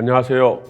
안녕하세요.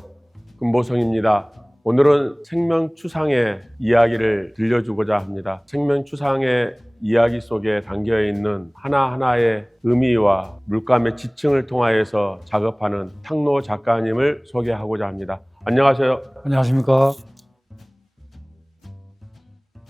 금보성입니다. 오늘은 생명추상의 이야기를 들려주고자 합니다. 생명추상의 이야기 속에 담겨 있는 하나하나의 의미와 물감의 지층을 통하여서 작업하는 탕노 작가님을 소개하고자 합니다. 안녕하세요. 안녕하십니까.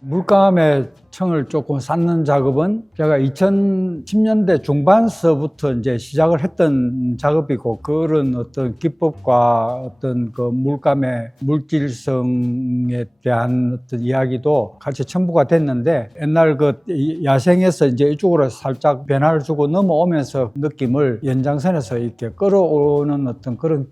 물감의 청을 조금 쌓는 작업은 제가 2010년대 중반서부터 이제 시작을 했던 작업이고 그런 어떤 기법과 어떤 그 물감의 물질성에 대한 어떤 이야기도 같이 첨부가 됐는데 옛날 그 야생에서 이제 이쪽으로 살짝 변화를 주고 넘어오면서 느낌을 연장선에서 이렇게 끌어오는 어떤 그런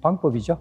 방법이죠.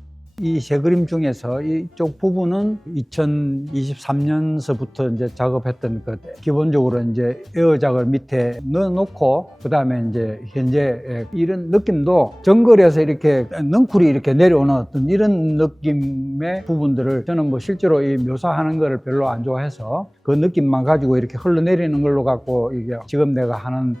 이 세 그림 중에서 이쪽 부분은 2023년서부터 이제 작업했던 것 기본적으로 이제 에어작을 밑에 넣어놓고 그 다음에 이제 현재 이런 느낌도 정글에서 이렇게 넝쿨이 이렇게 내려오는 어떤 이런 느낌의 부분들을 저는 뭐 실제로 이 묘사하는 거를 별로 안 좋아해서 그 느낌만 가지고 이렇게 흘러내리는 걸로 갖고 이게 지금 내가 하는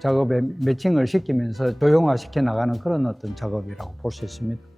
작업에 매칭을 시키면서 조형화 시켜 나가는 그런 어떤 작업이라고 볼 수 있습니다.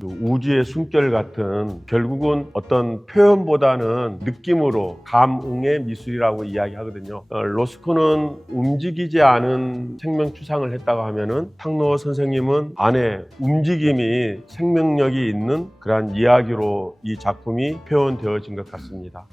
또 우주의 숨결 같은 결국은 어떤 표현보다는 느낌으로 감응의 미술이라고 이야기하거든요. 어, 로스코는 움직이지 않은 생명 추상을 했다고 하면은 탕노 선생님은 안에 움직임이 생명력이 있는 그러한 이야기로 이 작품이 표현되어진 것 같습니다.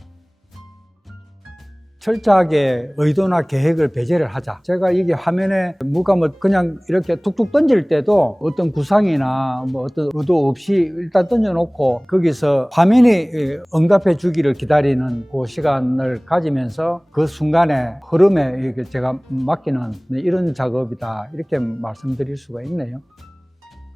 철저하게 의도나 계획을 배제를 하자. 제가 이게 화면에 물감을 그냥 이렇게 툭툭 던질 때도 어떤 구상이나 뭐 어떤 의도 없이 일단 던져놓고 거기서 화면이 응답해 주기를 기다리는 그 시간을 가지면서 그 순간에 흐름에 이렇게 제가 맡기는 이런 작업이다. 이렇게 말씀드릴 수가 있네요.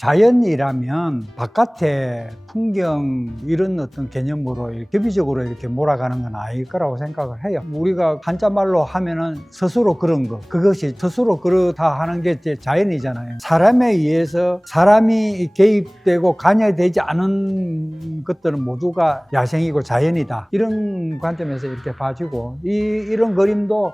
자연이라면 바깥에 풍경 이런 어떤 개념으로 교비적으로 이렇게 몰아가는 건 아닐 거라고 생각을 해요. 우리가 한자말로 하면은 스스로 그런 거 그것이 스스로 그렇다 하는 게 이제 자연이잖아요. 사람에 의해서 사람이 개입되고 관여되지 않은 것들은 모두가 야생이고 자연이다. 이런 관점에서 이렇게 봐주고 이 이런 그림도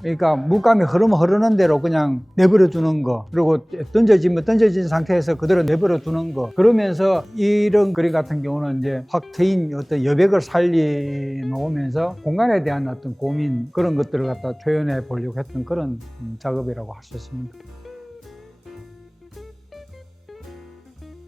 그러니까 물감이 흐르면 흐르는 대로 그냥 내버려 두는 거 그리고 던져지면 던져진 상태에서 그대로 내버려 두는 거 그러면서 이런 그림 같은 경우는 이제 확 트인 어떤 여백을 살리 놓으면서 공간에 대한 어떤 고민 그런 것들을 갖다 표현해 보려고 했던 그런 음, 작업이라고 할 수 있습니다.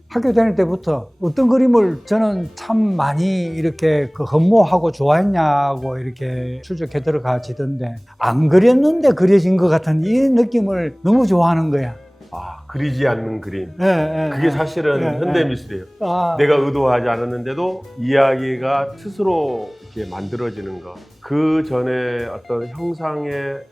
학교 다닐 때부터 어떤 그림을 저는 참 많이 이렇게 그 흠모하고 좋아했냐고 이렇게 추적해 들어가지던데 안 그렸는데 그려진 것 같은 이 느낌을 너무 좋아하는 거야. 아, 그리지 않는 그림. 예, 예, 그게 예. 사실은 예, 현대 예. 미술이에요. 아, 내가 의도하지 않았는데도 이야기가 스스로 이렇게 만들어지는 것. 그 전에 어떤 형상의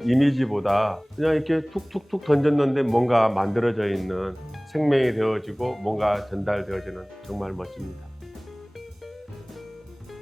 이미지보다 그냥 이렇게 툭툭툭 던졌는데 뭔가 만들어져 있는 생명이 되어지고 뭔가 전달되어지는 정말 멋집니다.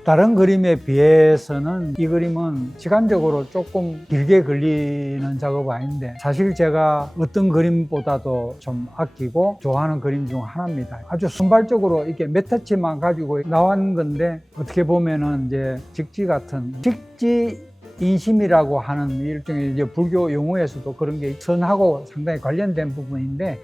다른 그림에 비해서는 이 그림은 시간적으로 조금 길게 걸리는 작업 아닌데 사실 제가 어떤 그림보다도 좀 아끼고 좋아하는 그림 중 하나입니다. 아주 순발적으로 이렇게 몇 터치만 가지고 나온 건데 어떻게 보면은 이제 직지 같은 직지 인심이라고 하는 일종의 이제 불교 용어에서도 그런 게 선하고 상당히 관련된 부분인데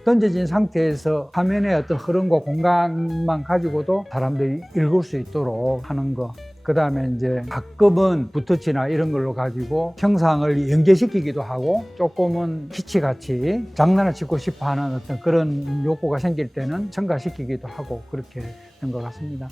던져진 상태에서 화면의 어떤 흐름과 공간만 가지고도 사람들이 읽을 수 있도록 하는 거. 그 다음에 이제 가끔은 붓터치나 이런 걸로 가지고 형상을 연계시키기도 하고 조금은 키치같이 장난을 치고 싶어 하는 어떤 그런 욕구가 생길 때는 첨가시키기도 하고 그렇게 된 것 같습니다.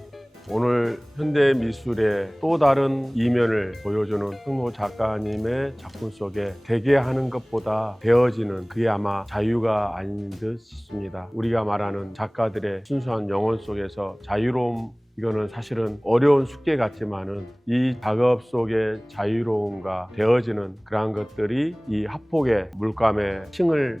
오늘 현대 미술의 또 다른 이면을 보여주는 흥모 작가님의 작품 속에 대개 하는 것보다 되어지는 그게 아마 자유가 아닌 듯 싶습니다. 우리가 말하는 작가들의 순수한 영혼 속에서 자유로움 이거는 사실은 어려운 숙제 같지만은 이 작업 속의 자유로움과 되어지는 그러한 것들이 이 합폭의 물감의 층을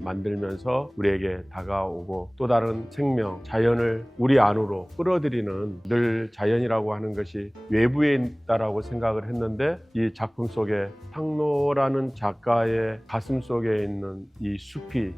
만들면서 우리에게 다가오고 또 다른 생명, 자연을 우리 안으로 끌어들이는 늘 자연이라고 하는 것이 외부에 있다라고 생각을 했는데 이 작품 속에 탕노라는 작가의 가슴 속에 있는 이 숲이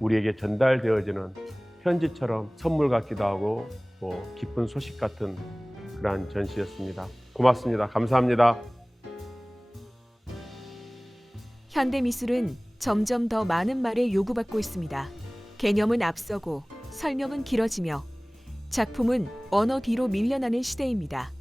우리에게 전달되어지는 편지처럼 선물 같기도 하고 뭐 기쁜 소식 같은 그러한 전시였습니다. 고맙습니다. 감사합니다. 현대 미술은 점점 더 많은 말을 요구받고 있습니다. 개념은 앞서고 설명은 길어지며 작품은 언어 뒤로 밀려나는 시대입니다.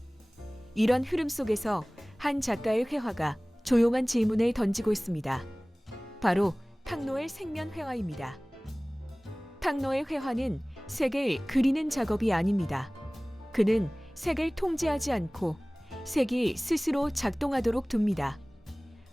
이런 흐름 속에서 한 작가의 회화가 조용한 질문을 던지고 있습니다. 바로 탕노의 생면 회화입니다. 탕노의 회화는 색을 그리는 작업이 아닙니다. 그는 색을 통제하지 않고 색이 스스로 작동하도록 둡니다.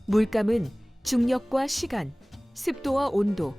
물감은 중력과 시간, 습도와 온도,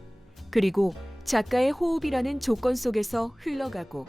그리고 작가의 호흡이라는 조건 속에서 흘러가고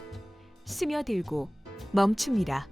스며들고 멈춥니다.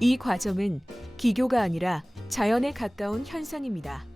이 과정은 기교가 아니라 자연에 가까운 현상입니다.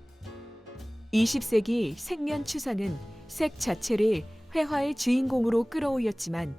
20세기 생면 추사는 색 자체를 회화의 주인공으로 끌어올렸지만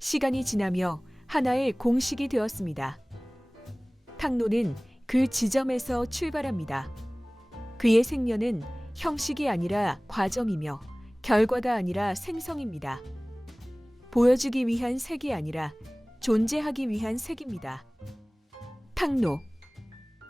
시간이 지나며 하나의 공식이 되었습니다. 탕노는 그 지점에서 출발합니다. 그의 생면은 형식이 아니라 과정이며 결과가 아니라 생성입니다. 보여주기 위한 색이 아니라 존재하기 위한 색입니다. 탕노.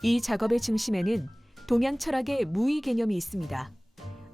이 작업의 중심에는 동양 철학의 무의 개념이 있습니다.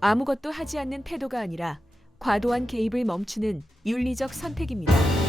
아무것도 하지 않는 태도가 아니라 과도한 개입을 멈추는 윤리적 선택입니다.